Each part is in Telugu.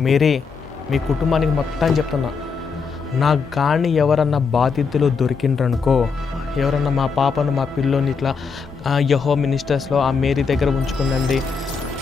మీరే మీ కుటుంబానికి మొత్తం చెప్తున్నా. నాకు కానీ ఎవరన్నా బాధితులు దొరికిండ్రనుకో ఎవరన్నా మా పాపను మా పిల్లోని ఇట్లా యహో మినిస్టర్స్లో ఆ మేరీ దగ్గర ఉంచుకుందండి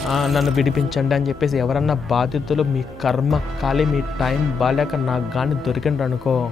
నన్ను విడిపించండి అని చెప్పేసి ఎవరన్నా బాధితులు మీ కర్మ కాలి మీ టైం బాగాలేక నాకు కానీ దొరికిండ్రనుకో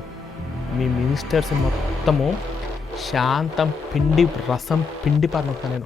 మీ మినిస్టర్స్ మొత్తము శాంతం పిండి రసం పిండి పారినొస్తా నేను.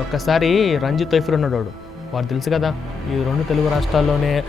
ఒక్కసారి రంజిత్ తైఫర్ ఉన్నాడు వాడు. వాడు తెలుసు కదా? ఈ రెండు తెలుగు రాష్ట్రాల్లోనే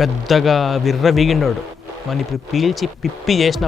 పెద్దగా విర్ర వీగిండాడు. వాడిని ఇప్పుడు పీల్చి పిప్పి చేసిన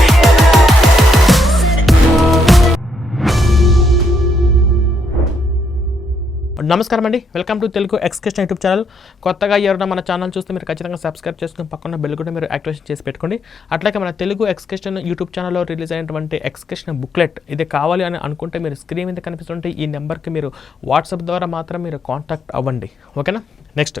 నమస్కారం అండి. Welcome to Telugu excursion YouTube channel కొత్తగా ఎవరైనా మన ఛానల్ చూస్తే మీరు ఖచ్చితంగా సబ్స్క్రైబ్ చేసుకుని పక్కన బెల్ కూడా మీరు యాక్టివేషన్ చేసి పెట్టుకోండి. అట్లాగే మన తెలుగు ఎక్స్కషన్ యూట్యూబ్ ఛానల్లో రిలీజ్ అయినటువంటి ఎక్స్కషన్ బుక్లెట్ ఇది కావాలి అని అనుకుంటే మీరు స్క్రీన్ మీద కనిపిస్తుంటే ఈ నెంబర్కి మీరు వాట్సాప్ ద్వారా మాత్రం మీరు కాంటాక్ట్ అవ్వండి. ఓకేనా నెక్స్ట్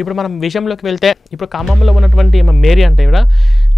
ఇప్పుడు మనం విషయంలోకి వెళ్తే ఇప్పుడు ఖమ్మంలో ఉన్నటువంటి మేరీ అంటే కూడా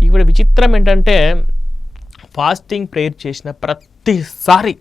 ఇప్పుడు విచిత్రం ఏంటంటే ఫాస్టింగ్ ప్రేయర్ చేసిన ప్రతిసారి.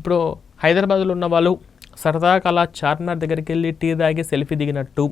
ఇప్పుడు హైదరాబాద్లో ఉన్న వాళ్ళు సరదాగా అలా చార్మినార్ దగ్గరికి వెళ్ళి టీ తాగి సెల్ఫీ దిగినట్టు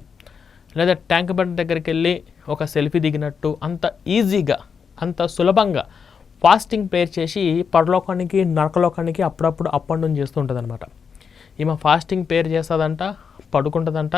లేదా ట్యాంక్ బండ్ దగ్గరికి వెళ్ళి ఒక సెల్ఫీ దిగినట్టు అంత ఈజీగా అంత సులభంగా ఫాస్టింగ్ ప్రేర్ చేసి పరలోకానికి నరకలోకానికి అప్పుడప్పుడు అప్ అండ్ డౌన్ చేస్తూ ఉంటుంది అనమాట ఈమె ఫాస్టింగ్ పేరు చేస్తుందంట పడుకుంటుందంట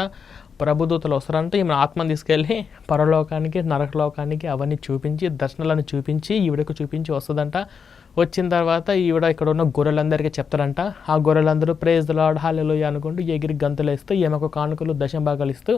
ప్రభుదూతలు వస్తారంట ఈమె ఆత్మను తీసుకెళ్ళి పరలోకానికి నరకలోకానికి అవన్నీ చూపించి దర్శనాలను చూపించి ఈవిడకు చూపించి వస్తుందంట. వచ్చిన తర్వాత ఈవిడ ఇక్కడ ఉన్న గొర్రెలందరికీ చెప్తారంట ఆ గొర్రెలందరూ ప్రేజ్ లాడ్ హాలెలు అనుకుంటూ ఎగిరి గంతులు వేస్తూ ఈమెకు కానుకలు దశంభాగాలు ఇస్తూ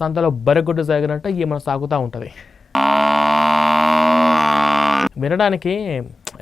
సంతలో బరగొడ్డు సాగినట్టు ఈమె సాగుతూ ఉంటుంది. వినడానికి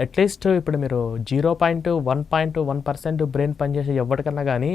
అట్లీస్ట్ ఇప్పుడు మీరు zero point one point one percent brain పనిచేసే ఎవరికన్నా కానీ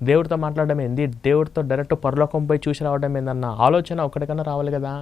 దేవుడితో మాట్లాడడం ఏంది? దేవుడితో డైరెక్ట్ పరలోకం పోయి చూసి రావడం ఏందన్న ఆలోచన ఒకటికన్నా రావాలి కదా?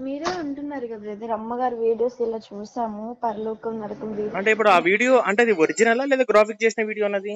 మీరే అంటున్నారు కదా బ్రదర్ అమ్మగారి వీడియోస్ ఇలా చూసాము పరలోకం నరకం వీడియో అంటే ఇప్పుడు ఆ వీడియో అంటే అది ఒరిజినల్ లేదా గ్రాఫిక్ చేసిన వీడియో అన్నది?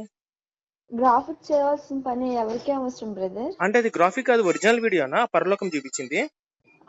గ్రాఫిక్ చేయాల్సిన పని ఎవరికి అవసరం బ్రదర్. అంటే అది గ్రాఫిక్ అది ఒరిజినల్ వీడియోనా? పరలోకం చూపించింది?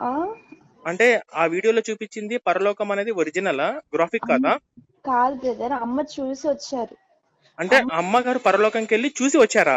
ఆ? అంటే ఆ వీడియోలో చూపించింది పరలోకం అనేది ఒరిజినలా? గ్రాఫిక్ కాదా? కాదు బ్రదర్ అమ్మ చూసి వచ్చారు. అంటే అమ్మగారు పరలోకంకి వెళ్ళి చూసి వచ్చారా?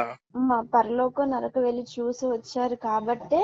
పరలోకం నరక వెళ్ళి చూసి వచ్చారు కాబట్టే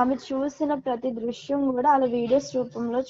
ఆమె చూసిన ప్రతి దృశ్యం కూడా అలా వీడియోస్ రూపంలో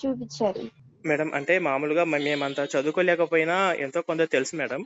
చూపించారు. మేడం అంటే మామూలుగా మేమంతా చదువుకోలేకపోయినా ఎంతో కొంత తెలుసు మేడం.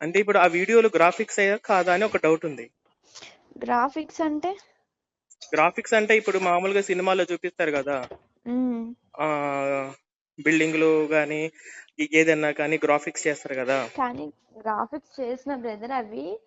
అంటే ఇప్పుడు ఆ వీడియోలు గ్రాఫిక్స్ అయ్యా కాదా అని ఒక డౌట్ ఉంది. గ్రాఫిక్స్ అంటే? గ్రాఫిక్స్ అంటే ఇప్పుడు మామూలుగా సినిమాలో చూపిస్తారు కదా. బిల్డింగ్లు కానీ ఏదన్నా కానీ గ్రాఫిక్స్ చేస్తారు కదా. కానీ గ్రాఫిక్స్ చేసిన బ్రదర్ అవి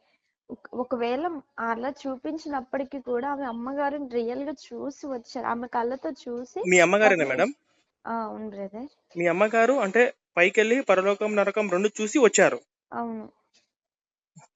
ఒక- ఒకవేళ అలా చూపించినప్పటికీ కూడా ఆమె అమ్మగారిని రియల్గా చూసి వచ్చారు. ఆమె కళ్ళతో చూసి మీ అమ్మగారేనా మేడం? ఆ, అవును బ్రదర్. మీ అమ్మగారు అంటే పైకి వెళ్ళి పరలోకం నరకం రెండు చూసి వచ్చారు. అవును.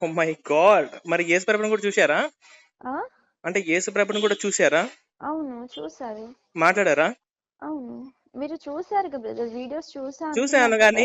My god! మరి యేసు ప్రభుని కూడా చూశారా? ఆ? అంటే యేసు ప్రభుని కూడా చూశారా? అవును చూసారు మాట్లాడారా? అవును. మీరు చూసారు కదా బ్రదర్ వీడియోస్ చూసా చూశాను కానీ.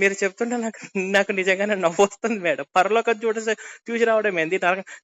మీరు చెప్తుంటే నాకు నాకు నిజంగానే నవ్వు వస్తుంది మేడం పరలోకం చూడ చూసి రావడం ఏంది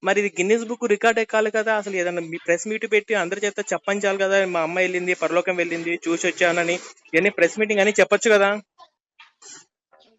మరి ఇది గిన్నీస్ బుక్ రికార్డ్ ఎక్కాలి కదా అసలు ఏదైనా మీ ప్రెస్ మీట్ పెట్టి అందరి చేత చెప్పించాలి కదా మా అమ్మ వెళ్ళింది పరలోకం వెళ్ళింది చూసి వచ్చానని ఇవన్నీ ప్రెస్ మీటింగ్ అని చెప్పొచ్చు కదా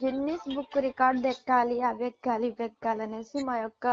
గిన్నిస్ బుక్ రికార్డ్ ఎక్కాలి అవి ఎక్కాలి ఇవి ఎక్కాలి అనేసి మా యొక్క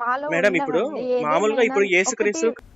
మాలో మేడం ఇప్పుడు. మామూలుగా ఇప్పుడు యేసుక్రీస్తు ఒకటి-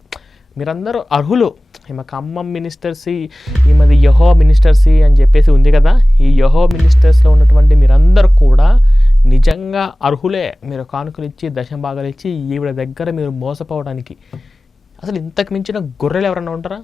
మీరందరూ అర్హులు. ఈమె ఖమ్మం మినిస్టర్సి ఈమెది యహో మినిస్టర్సి అని చెప్పేసి ఉంది కదా. ఈ యహో మినిస్టర్స్లో ఉన్నటువంటి మీరందరూ కూడా నిజంగా అర్హులే. మీరు కానుకలు ఇచ్చి దశభాగాలు ఇచ్చి ఈవిడ దగ్గర మీరు మోసపోవడానికి. అసలు ఇంతకు మించిన గొర్రెలు ఎవరైనా ఉంటారా?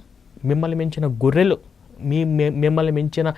మిమ్మల్ని మించిన గొర్రెలు. మీ మిమ్మల్ని మించిన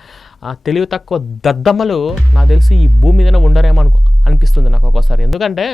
ఆ, తెలివి తక్కువ దద్దమ్మలు నాకు తెలిసి ఈ భూమి మీదనే ఉండరేమో అనుకో అనిపిస్తుంది నాకు ఒక్కోసారి. ఎందుకంటే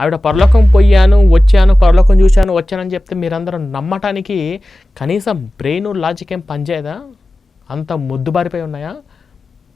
ఆవిడ పరలోకం పోయాను వచ్చాను పరలోకం చూశాను వచ్చానని చెప్తే మీరందరూ నమ్మటానికి కనీసం బ్రెయిన్ లాజిక్ ఏం పనిచేయదా? అంత ముద్దుబారిపోయి ఉన్నాయా?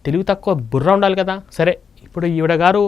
తెలివి తక్కువ బుర్ర ఉండాలి కదా. సరే ఇప్పుడు ఈవిడ గారు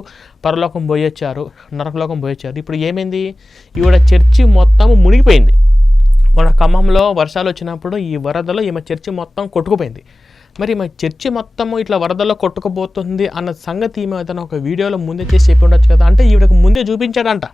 పరలోకం పోయొచ్చారు నరకలోకం పోయొచ్చారు. ఇప్పుడు ఏమైంది? ఈవిడ చర్చి మొత్తం మునిగిపోయింది. మన ఖమ్మంలో వర్షాలు వచ్చినప్పుడు ఈ వరదలో ఈమె చర్చి మొత్తం కొట్టుకుపోయింది. మరి ఈమె చర్చి మొత్తం ఇట్లా వరదలో కొట్టుకుపోతుంది అన్న సంగతి ఈమె ఏదైనా ఒక వీడియోలో ముందే చేసి చెప్పి ఉండొచ్చు కదా అంటే ఈవిడకు ముందే చూపించాడంట.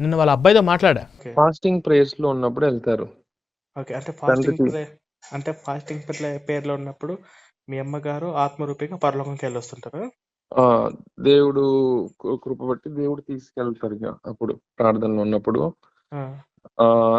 నిన్న వాళ్ళ అబ్బాయితో మాట్లాడా? ఫాస్టింగ్ ప్రేయర్స్లో ఉన్నప్పుడు వెళ్తారు. ఓకే. అంటే ఫాస్టింగ్ అంటే ఫాస్టింగ్ పేర్లో ఉన్నప్పుడు మీ అమ్మగారు ఆత్మరూపిగా పరలోకంకి వెళ్ళొస్తుంటారు? ఆ దేవుడు కృప బట్టి దేవుడు తీసుకెళ్తారు ఇక అప్పుడు ప్రార్థనలో ఉన్నప్పుడు.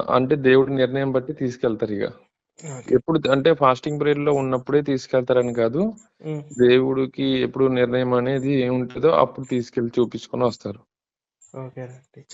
అంటే దేవుడి నిర్ణయం బట్టి తీసుకెళ్తారు ఇక. ఎప్పుడు అంటే ఫాస్టింగ్ పీరియడ్లో ఉన్నప్పుడే తీసుకెళ్తారని కాదు. దేవుడికి ఎప్పుడు నిర్ణయం అనేది ఏముంటుందో అప్పుడు తీసుకెళ్ళి చూపించుకొని వస్తారు.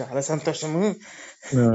చాలా సంతోషము.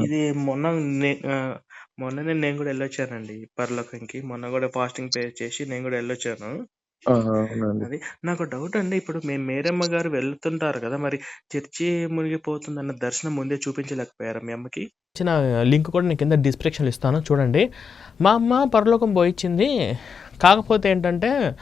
ఇది మొన్న నే- ఆ, మొన్ననే నేను కూడా వెళ్ళొచ్చానండి పరలోకంకి. మొన్న కూడా ఫాస్టింగ్ పే చేసి నేను కూడా వెళ్ళొచ్చాను. అవునండి. అది నాకు డౌట్ అండి. ఇప్పుడు మీ మేరమ్మ గారు వెళ్తుంటారు కదా మరి చర్చి మునిగిపోతుందన్న దర్శనం ముందే చూపించలేకపోయారా మీ అమ్మకి? ఇచ్చిన లింక్ కూడా నేను కింద డిస్క్రిప్షన్ ఇస్తాను. చూడండి. మా అమ్మ పరలోకం పోయిచ్చింది. కాకపోతే ఏంటంటే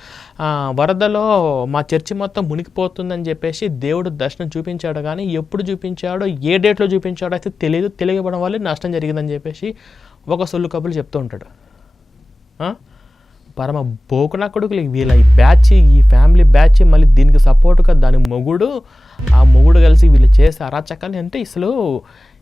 వరదలో మా చర్చి మొత్తం మునిగిపోతుందని చెప్పేసి దేవుడు దర్శనం చూపించాడు. కానీ ఎప్పుడు చూపించాడో ఏ డేట్లో చూపించాడో అయితే తెలియదు. తెలియకపోవడం వల్ల నష్టం జరిగిందని చెప్పేసి ఒక సొల్లు కబుర్లు చెప్తూ ఉంటాడు. ఆ? పరమ బోకున కొడుకులు. వీళ్ళ ఈ బ్యాచ్ ఈ ఫ్యామిలీ బ్యాచ్ మళ్ళీ దీనికి సపోర్ట్గా దాని మొగుడు ఆ మొగుడు కలిసి వీళ్ళు చేసే అరాచకాలు అంటే అసలు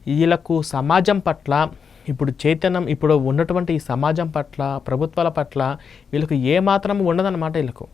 వీళ్ళకు సమాజం పట్ల ఇప్పుడు చైతన్యం ఇప్పుడు ఉన్నటువంటి ఈ సమాజం పట్ల ప్రభుత్వాల పట్ల వీళ్ళకు ఏమాత్రం ఉండదన్నమాట వీళ్ళకు.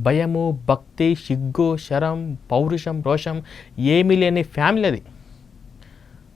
భయము భక్తి సిగ్గు శరం పౌరుషం రోషం ఏమీ లేని ఫ్యామిలీ అది.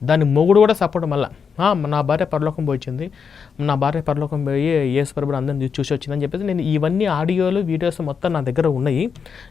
దాని మొగుడు కూడా సపోర్ట్ మళ్ళీ. నా భార్య పరలోకం పోయింది నా భార్య పరలోకం పోయి యేసు ప్రభుడు అందరిని చూసి వచ్చిందని చెప్పేసి నేను ఇవన్నీ ఆడియోలు వీడియోస్ మొత్తం నా దగ్గర ఉన్నాయి.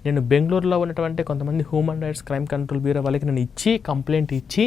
నేను బెంగళూరులో ఉన్నటువంటి కొంతమంది human rights crime control bureau వాళ్ళకి నేను ఇచ్చి కంప్లైంట్ ఇచ్చి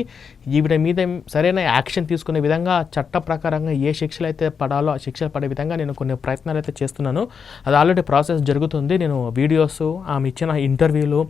ఈవిడ మీద సరైన యాక్షన్ తీసుకునే విధంగా చట్ట ప్రకారంగా ఏ శిక్షలు అయితే పడాలో ఆ శిక్షలు పడే విధంగా నేను కొన్ని ప్రయత్నాలు అయితే చేస్తున్నాను. అది ఆల్రెడీ ప్రాసెస్ జరుగుతుంది. నేను వీడియోస్ ఆమె ఇచ్చిన ఇంటర్వ్యూలు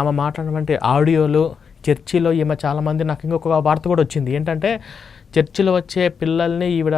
ఆమె మాట్లాడినటువంటి ఆడియోలు చర్చిలో ఈమె చాలామంది నాకు ఇంకొక వార్త కూడా వచ్చింది. ఏంటంటే చర్చిలో వచ్చే పిల్లల్ని ఈవిడ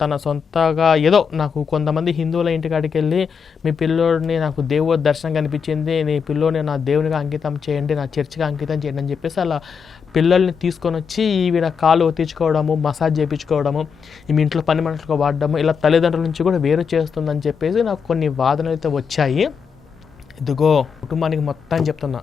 తన సొంతగా ఏదో నాకు కొంతమంది హిందువుల ఇంటికాడికి వెళ్ళి మీ పిల్లోడిని నాకు దేవుడి దర్శనం కనిపించింది నీ పిల్లోని నా దేవునిగా అంకితం చేయండి నా చర్చిగా అంకితం చేయండి అని చెప్పేసి అలా పిల్లల్ని తీసుకొని వచ్చి ఈవిడ కాలు ఒత్తించుకోవడము మసాజ్ చేయించుకోవడము ఈమె ఇంట్లో పని మనుషులకు వాడడము ఇలా తల్లిదండ్రుల నుంచి కూడా వేరు చేస్తుందని చెప్పేసి నాకు కొన్ని వాదనలు అయితే వచ్చాయి. ఇదిగో కుటుంబానికి మొత్తం చెప్తున్నా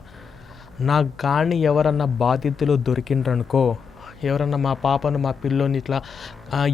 నా గాని ఎవరన్నా బాధితులు దొరికిండ్రనుకో ఎవరన్నా మా పాపను మా పిల్లోని ఇట్లా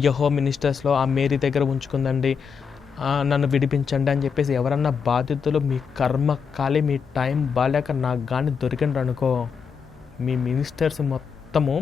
యహో మినిస్టర్స్లో ఆ మేరీ దగ్గర ఉంచుకుందండి. నన్ను విడిపించండి అని చెప్పేసి ఎవరన్నా బాధితులు మీ కర్మ కాలి మీ టైం బాగాలేక నాకు కానీ దొరికిండ్రనుకో మీ మినిస్టర్స్ మొత్తము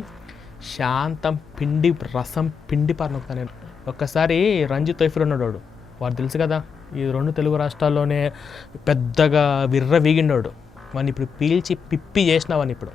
శాంతం పిండి రసం పిండి పారనొక్తా నేను ఒక్కసారి రంజిత్ తైఫర్ ఉన్నాడు వాడు. వాడు తెలుసు కదా ఈ రెండు తెలుగు రాష్ట్రాల్లోనే పెద్దగా విర్ర వీగిండోడు వాడిని ఇప్పుడు పీల్చి పిప్పి చేసినావని ఇప్పుడు.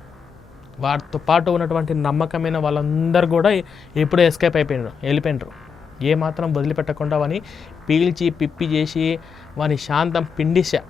వాటితో పాటు ఉన్నటువంటి నమ్మకమైన వాళ్ళందరూ కూడా ఎప్పుడూ ఎస్కేప్ అయిపోయినారు వెళ్ళిపోయినారు. ఏ మాత్రం వదిలిపెట్టకుండా వాని పీల్చి పిప్పి చేసి వాని శాంతం పిండిసా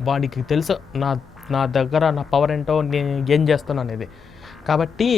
వాడికి తెలుసు నా నా దగ్గర నా పవర్ ఏంటో నేను ఏం చేస్తాను అనేది. కాబట్టి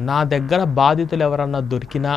నా దగ్గర బాధితులు ఎవరన్నా దొరికినా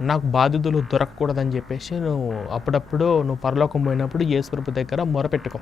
నాకు బాధితులు దొరకకూడదని చెప్పేసి నువ్వు అప్పుడప్పుడు నువ్వు పరలోకం పోయినప్పుడు యేసుప్రభు దగ్గర మొరపెట్టుకో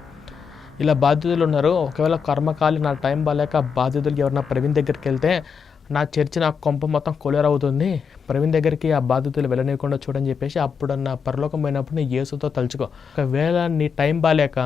ఇలా బాధితులు ఉన్నారు. ఒకవేళ కర్మకాలి నా టైం బాగాలేక బాధితులు ఎవరైనా ప్రవీణ్ దగ్గరికి వెళ్తే నా చర్చి నా కొంప మొత్తం కొలేరు అవుతుంది. ప్రవీణ్ దగ్గరికి ఆ బాధితులు వెళ్ళనీయకుండా చూడని చెప్పేసి అప్పుడు నా పరలోకం పోయినప్పుడు నీ యేసుతో తలుచుకో. ఒకవేళ నీ టైం బాగాలేక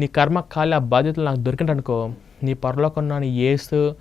నీ కర్మ కాలి ఆ బాధ్యతలు నాకు దొరికిందనుకో నీ పరలోకం నా నీ యేసు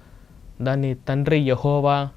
దాని తండ్రి యహోవా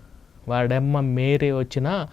వాడమ్మ మేరీ వచ్చినా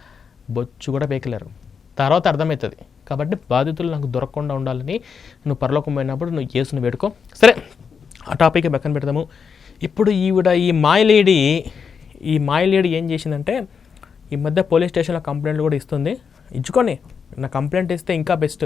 బొచ్చు కూడా పేకలేరు. తర్వాత అర్థమవుతుంది. కాబట్టి బాధితులు నాకు దొరకకుండా ఉండాలని నువ్వు పరలోకం పోయినప్పుడు నువ్వు యేసును వేడుకో. సరే ఆ టాపిక్ పక్కన పెడదాము. ఇప్పుడు ఈవిడ ఈ మాయలేడి ఈ మాయలేడి ఏం చేసిందంటే ఈ మధ్య పోలీస్ స్టేషన్లో కంప్లైంట్లు కూడా ఇస్తుంది. ఇచ్చుకొని నా కంప్లైంట్ ఇస్తే ఇంకా బెస్ట్.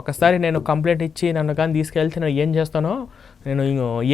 ఒకసారి నేను కంప్లైంట్ ఇచ్చి నన్ను కానీ తీసుకెళ్తే నేను ఏం చేస్తానో నేను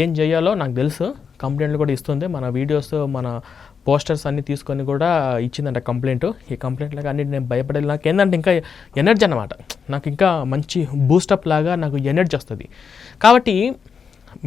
ఏం చేయాలో నాకు తెలుసు. కంప్లైంట్లు కూడా ఇస్తుంది. మన వీడియోస్ మన పోస్టర్స్ అన్ని తీసుకొని కూడా ఇచ్చిందంట కంప్లైంట్ ఈ కంప్లైంట్లాగా అన్నిటి నేను భయపడేది నాకు ఏంటంటే ఇంకా ఎనర్జీ అనమాట నాకు ఇంకా మంచి బూస్టప్ లాగా నాకు ఎనర్జీ వస్తుంది. కాబట్టి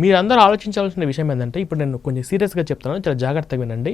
మీరందరూ ఆలోచించాల్సిన విషయం ఏంటంటే ఇప్పుడు నేను కొంచెం సీరియస్గా చెప్తున్నాను చాలా జాగ్రత్తగా వినండి.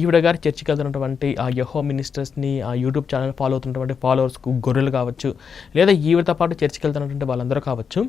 ఈవిడ గారి చర్చికి వెళ్తున్నటువంటి ఆ యహో మినిస్టర్స్ని ఆ యూట్యూబ్ ఛానల్ ఫాలో అవుతున్నటువంటి ఫాలోవర్స్కు గొర్రెలు కావచ్చు లేదా ఈవిడతో పాటు చర్చికి వెళ్తున్నటువంటి వాళ్ళందరూ కావచ్చు.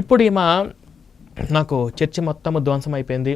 ఇప్పుడు ఈమె నాకు చర్చి మొత్తం ధ్వంసం అయిపోయింది.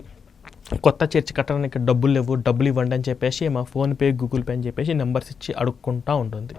కొత్త చర్చి కట్టడానికి డబ్బులు లేవు డబ్బులు ఇవ్వండి అని చెప్పేసి మా ఫోన్పే గూగుల్ పే అని చెప్పేసి నెంబర్స్ ఇచ్చి అడుక్కుంటూ ఉంటుంది.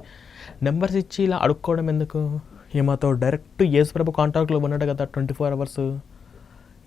నెంబర్స్ ఇచ్చి ఇలా అడుక్కోవడం ఎందుకు? ఏమాతో డైరెక్ట్ యేసుప్రభు కాంటాక్ట్లో ఉన్నాడు కదా ట్వంటీ ఫోర్ అవర్స్.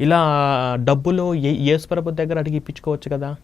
ఇలా డబ్బులు ఏ- యేసుప్రభు దగ్గర అడిగి ఇప్పించుకోవచ్చు కదా?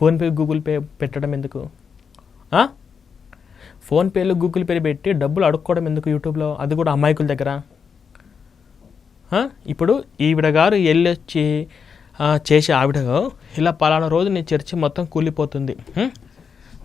ఫోన్పే గూగుల్ పే పెట్టడం ఎందుకు? ఫోన్పేలో గూగుల్ పే పెట్టి డబ్బులు అడుక్కోవడం ఎందుకు యూట్యూబ్లో? అది కూడా అమాయకుల దగ్గర. ఇప్పుడు ఈవిడ గారు వెళ్ళొచ్చి చేసే ఆవిడ ఇలా పలానా రోజు నీ చర్చి మొత్తం కూలిపోతుంది.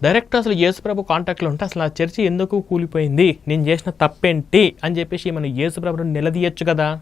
డైరెక్ట్ అసలు యేసుప్రభు కాంటాక్ట్లో ఉంటే అసలు ఆ చర్చి ఎందుకు కూలిపోయింది? నేను చేసిన తప్పేంటి? అని చెప్పేసి మనం యేసుప్రభుని నిలదీయచ్చు కదా?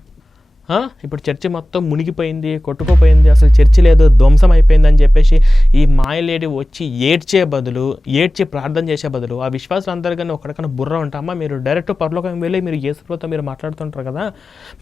ఇప్పుడు చర్చి మొత్తం మునిగిపోయింది కొట్టుకుపోయింది అసలు చర్చి లేదు ధ్వంసం అయిపోయింది అని చెప్పేసి ఈ మాయలేడి వచ్చి ఏడ్చే బదులు ఏడ్చి ప్రార్థన చేసే బదులు ఆ విశ్వాసులు అందరికీ కానీ ఒకడికన్నా బుర్ర ఉంటామా మీరు డైరెక్ట్ పరలోకం వెళ్ళి మీరు యేసుప్రభుతో మీరు మాట్లాడుతుంటారు కదా?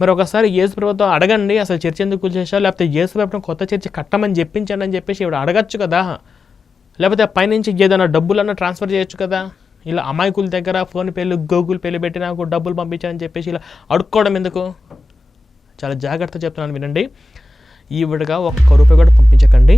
మరి ఒకసారి యేసుప్రభుతో అడగండి అసలు చర్చి ఎందుకు కూల్చేసా లేకపోతే యేసుప్రభుత్వం కొత్త చర్చి కట్టమని చెప్పించండి అని చెప్పేసి ఇప్పుడు అడగచ్చు కదా? లేకపోతే పైనుంచి ఏదైనా డబ్బులన్నా ట్రాన్స్ఫర్ చేయొచ్చు కదా? ఇలా అమాయకుల దగ్గర ఫోన్పేలు గూగుల్ పేలు పెట్టి నాకు డబ్బులు పంపించాలని చెప్పేసి ఇలా అడుక్కోవడం ఎందుకు? చాలా జాగ్రత్త చెప్తున్నాను వినండి. ఈవిడగా ఒక్క రూపాయి కూడా పంపించకండి.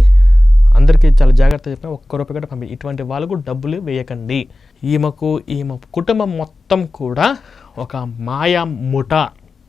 అందరికీ చాలా జాగ్రత్త చెప్పిన ఒక్క రూపాయి కూడా పంపి ఇటువంటి వాళ్ళకు డబ్బులు వేయకండి. ఈమెకు ఈమె కుటుంబం మొత్తం కూడా ఒక మాయా ముఠ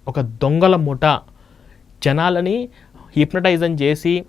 ఒక దొంగల ముఠ. జనాలని హిప్నటైజన్ చేసి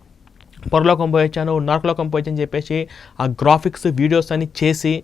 పొరలోకం పోయొచ్చాను నరకలోకం పోయొచ్చు అని చెప్పేసి ఆ గ్రాఫిక్స్ వీడియోస్ అని చేసి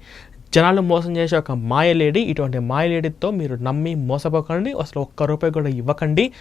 జనాలు మోసం చేసే ఒక మాయలేడి ఇటువంటి మాయలేడితో మీరు నమ్మి మోసపోకండి. అసలు ఒక్క రూపాయి కూడా ఇవ్వకండి.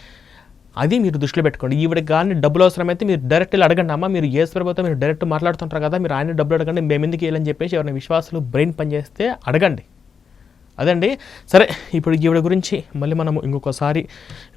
అది మీరు దృష్టిలో పెట్టుకోండి. ఈవిడకి కానీ డబ్బులు అవసరమైతే మీరు డైరెక్ట్ అడగండి. అమ్మా మీరు ఏ ప్రభుత్వం మీరు డైరెక్ట్ మాట్లాడుతుంటారు కదా మీరు ఆయన డబ్బులు అడగండి మేము ఎందుకు వేయాలని చెప్పేసి ఎవరైనా విశ్వాసాలు బ్రెయిన్ పనిచేస్తే అడగండి. అదండి. సరే ఇప్పుడు ఈవిడ గురించి మళ్ళీ మనం ఇంకొకసారి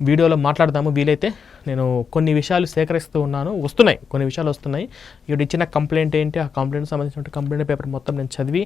వీడియోలో మాట్లాడదాము. వీలైతే నేను కొన్ని విషయాలు సేకరిస్తూ ఉన్నాను. వస్తున్నాయి కొన్ని విషయాలు వస్తున్నాయి. ఈవిడ ఇచ్చిన కంప్లైంట్ ఏంటి? ఆ కంప్లైంట్ సంబంధించిన కంప్లైంట్ పేపర్ మొత్తం నేను చదివి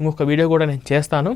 ఇంకొక వీడియో కూడా నేను చేస్తాను.